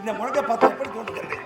இந்த முழங்க பார்த்தா எப்படி தோன்றுகிறது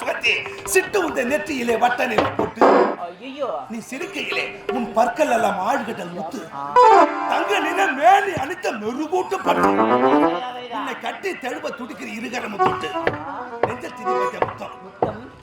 சுகத்தி சிட்டு உந்த நெற்றியிலே வட்ட நிலை போட்டு ஐயோ நீ சிரிக்கையிலே உன் பற்கள் எல்லாம் ஆழ்கடல் முத்து. தங்க நிற மேனி அணித்த மெருகூட்டு பட்டு. உன்னை கட்டி தழுவ துடிக்கிற இருகரம் தொட்டு நெஞ்சத்தில் வைத்த முத்தம்.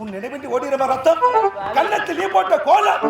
உன் நினைவின்றி ஓடிறவ ரத்தம்? கன்னத்தில் நீ போட்ட கோலம்?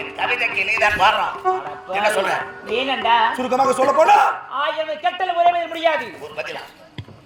என் கவிதைக்கு நீதான் பாடுறான் என்ன சொல்ற? நீனண்டா சுருக்கமாக சொல்ல போனா? ஆயிரம் கட்டளை ஒரே முடியாது. ஒரு பதிலா?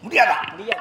முடியாதா? முடியாது.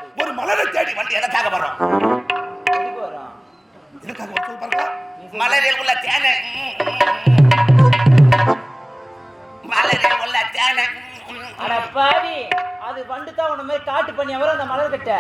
வந்து எனக்காக வர்றோம். எனக்காக ஒரு சொல் பாருங்க மலரில் உள்ள தேனை மலரில் உள்ள தேனை அட பாவி அது வண்டு தான் உன்ன மாதிரி காட்டு பண்ணி அவரும் அந்த மலர் கட்ட.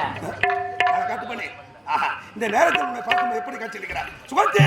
காட்டு பண்ணி. ஆஹா இந்த நேரத்தில் உன்னை பார்க்கும்போது எப்படி காட்சி அளிக்கிறார் சுகந்தி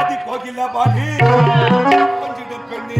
அதி கோகிலா பாடி கொஞ்சிடம் பெண்ணு.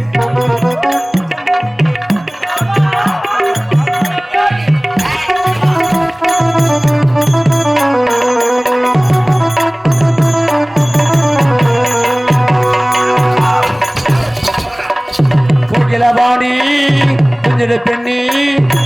நீ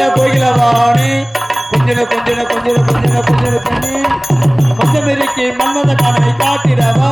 கோகில கோகில கோகில வாணி கொஞ்சின கொஞ்சின கொஞ்சின கொஞ்சின கொஞ்சின மன்மத கணை காட்டிடவா.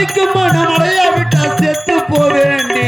தவிக்கும் மனம் அடையா விட்டா செத்து போவேண்டி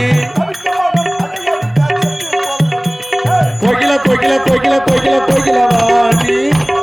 பொகில பொகில பொகில பொகில பொகில வாடி.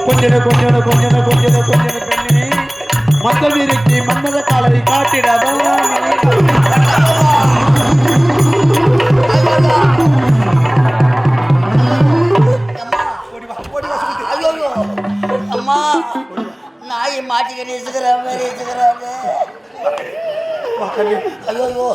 கொஞ்சன கொஞ்சன கொஞ்சன கொஞ்சன கொஞ்சன பெண்ணி. மக்கள் இருக்கு மன்மத காலரை காட்டிட வாணி ஐயோ அம்மா நாய் மாட்டிக்கிட்டு இசுக்கிற மாதிரி இசுக்கிறாங்க ஐயோ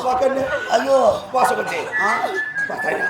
ஐயோ வாசகத்தை ஆ பார்த்தாயா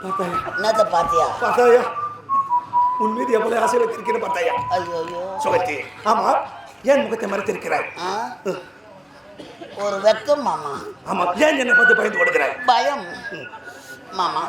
பார்த்தாயா என்னத்த பாத்தியா பார்த்தாயா உன் மீது எவ்வளவு ஆசை வைத்திருக்கிறேன் பார்த்தாயா ஐயோ சுகத்தி ஆமா ஏன் முகத்தை மறைத்திருக்கிறாய் ஒரு வெக்கம் மாமா ஆமா ஏன் என்னை பார்த்து பயந்து கொடுக்கிறாய் பயம் மாமா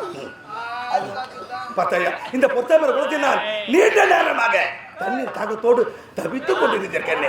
பார்த்தாயா இந்த பொத்தாமரை குளத்தினால் நீண்ட நேரமாக தண்ணீர் தாகத்தோடு தவித்துக் கொண்டிருந்திருக்கேன்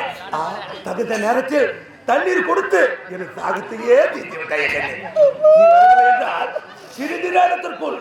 தகுந்த நேரத்தில் தண்ணீர் கொடுத்து எனக்கு தாகத்தையே தீர்த்து விட்டாய் என்றால் சிறிது நேரத்திற்குள்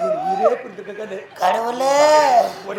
என் உயிரே பிரிந்திருக்க கண்ணே கடவுளே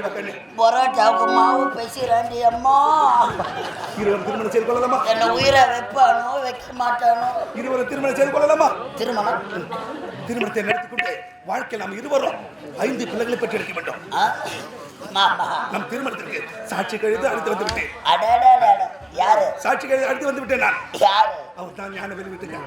கண்ணே. பரோட்டாவுக்கு மாவு பேசுறாண்டி அம்மா. இருவரும் திருமணம் செய்து கொள்ளலாமா? என்ன உயிரை வைப்பானோ வைக்க மாட்டானோ? இருவரும் திருமணம் செய்து கொள்ளலாமா? திருமணம். திருமணத்தை நடத்திக்கொண்டு வாழ்க்கையில் நாம் இருவரும் ஐந்து பிள்ளைகளை பெற்றெடுக்க வேண்டும். ஆ? மாமா. நம் திருமணத்திற்கு சாட்சி கழுது அழைத்து வந்து விட்டேன். யாரு? சாட்சி கழுது அழைத்து வந்து விட்டேன் நான். யாரு? அவர் தான் ஞான வெளி விட்டுங்க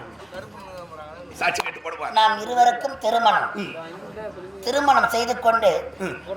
சாட்சி கேட்டு போடுவான் நாம் இருவருக்கும் திருமணம். திருமணம் செய்து கொண்டு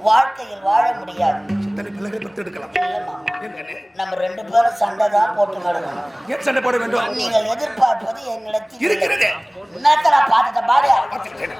வாழ்க்கையில் வாழ முடியாது. இத்தனை பிள்ளைகளை பெற்று எடுக்கலாம். இல்ல மாமா என்னன்னு நம்ம ரெண்டு பேரும் சண்டை தான் போட்டு நடக்கணும். ஏன் சண்டை போட வேண்டும்? நீங்கள் எதிர்பார்ப்பது என்னிடத்தில். இருக்கிறது. என்னத்த நான் பார்த்துட்ட பாடியா பார்த்துக்கிட்டேன்.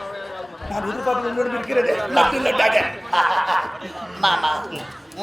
நான் எதிர்பார்ப்பது உங்களிடம் இருக்கிறது லட்டு லட்டாக மாமா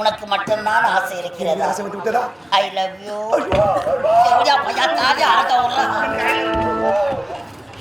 உனக்கு மட்டும்தான் ஆசை இருக்கிறதா? ஆசை வந்து விட்டதா? ஐ லவ் யூ எவ்வளோ பையா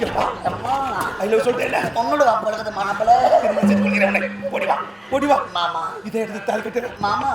எப்பா? அம்மா. ஐ லவ் சொல்லிட்டேன் பொண்ணுடு வம்பளுக்குது மனப்பல திருமணம் செய்து கொள்கிறேன் உன்னை. ஓடி வா ஓடி வா. மாமா. இதை எடுத்து தாலி கட்டுறேன். மாமா.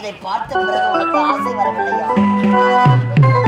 இதை பார்த்த பிறகு உனக்கு ஆசை வரவில்லையா?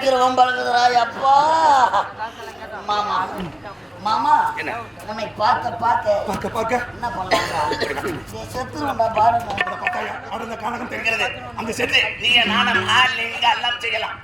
அழிக்கிற வம்பளுக்குதுடா அப்பா. மாமா மாமா? உன்னை பார்க்க பார்க்க. பார்க்க பார்க்க? என்ன பண்ணலாம் செத்துருண்டா பாருங்க பார்த்தாயா அடர்ந்த கானகம் தெரிகிறது. சென்று நீங்க நானும் ஆள் நீங்க எல்லாம் செய்யலாம்.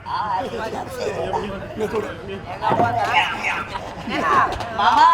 மாமா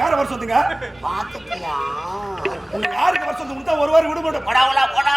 யாரை வர சொன்னீங்க? பாத்துக்கியா உன்னை யாருக்கு வர சொன்னீங்க? உன்னை ஒரு வாரம் விட மாட்டோம். போடா உலா போடா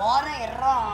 போற இடம்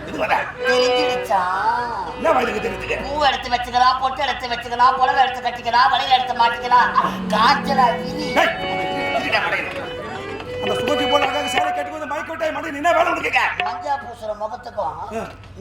எதுக்கு வர? தெரிஞ்சிடுச்சா என்ன வயதுக்கு தெரியுதுங்க? பூ எடுத்து வச்சுக்கலாம் பொட்டு எடுத்து வச்சுக்கலாம் புடவை எடுத்து கட்டிக்கலாம் வளையல் எடுத்து மாட்டிக்கலாம் மடையன். அந்த சுகத்தி கட்டி வந்து மயக்க விட்டாய் மடி, நீ என்ன வேலை உனக்கு? மஞ்சா பூசுற முகத்துக்கும்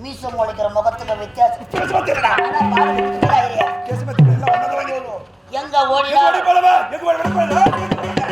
மீசம் முளைக்கிற முகத்துக்கும் வித்தியாசம். எங்க ஓடி